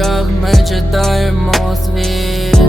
очах ми читаємо світ,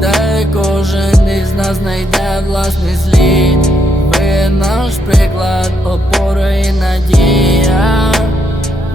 де кожен із нас знайде власний слід. Ви наш приклад, опора і надія.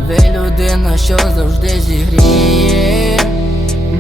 Ви людина, що завжди зігріє.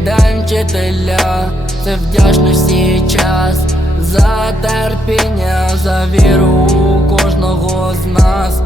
День вчителя, це вдячності час, за терпіння, за віру у кожного з нас.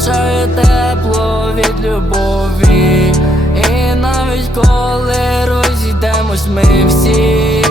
Лишає тепло від любові. І навіть коли розійдемось ми всі.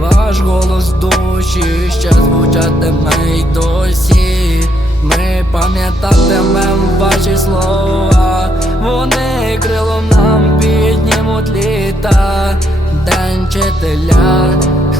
Ваш голос душі ще звучатиме й досі. Ми пам'ятатимем ваші слова, вони крилом нам піднімуть літа. День вчителя,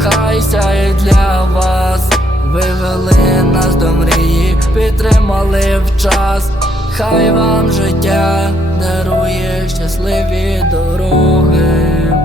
хай сяє для вас. Ви вели нас до мрії, підтримали в час. Хай вам життя дарує щасливі дороги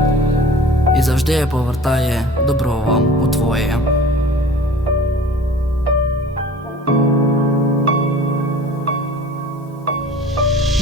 і завжди повертає добро вам у твоє.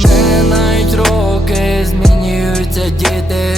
Минають роки, змінюються діти,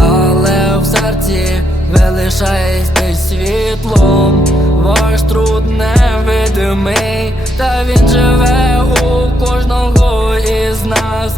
але в серці ви лишаєтесь світлом. Ваш труд невидимий, та він живе у кожного із нас.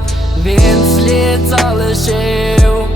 Він слід залишив.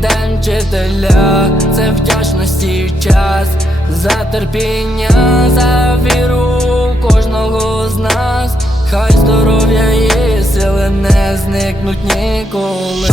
День вчителя, це вдячності час за терпіння, за віру кожного з нас. Хай здоров'я і сили не зникнуть ніколи,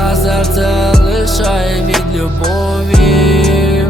а серце лишає від любові.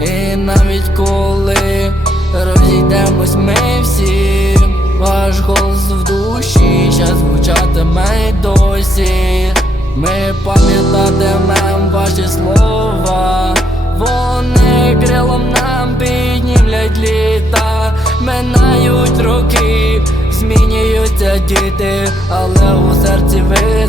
І навіть коли розійдемось ми всі, ваш голос в душі ще звучатиме досі. Ми пам'ятатимем ваші слова, вони крилом нам піднімлять літа, минають роки, змінюються діти, але у серці ви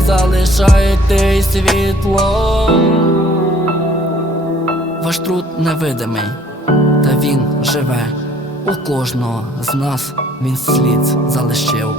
залишаєтесь світлом. Ваш труд невидимий, та він живе. У кожного з нас він слід залишив.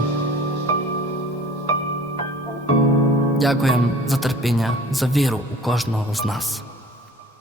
Дякуємо за терпіння, за віру у кожного з нас.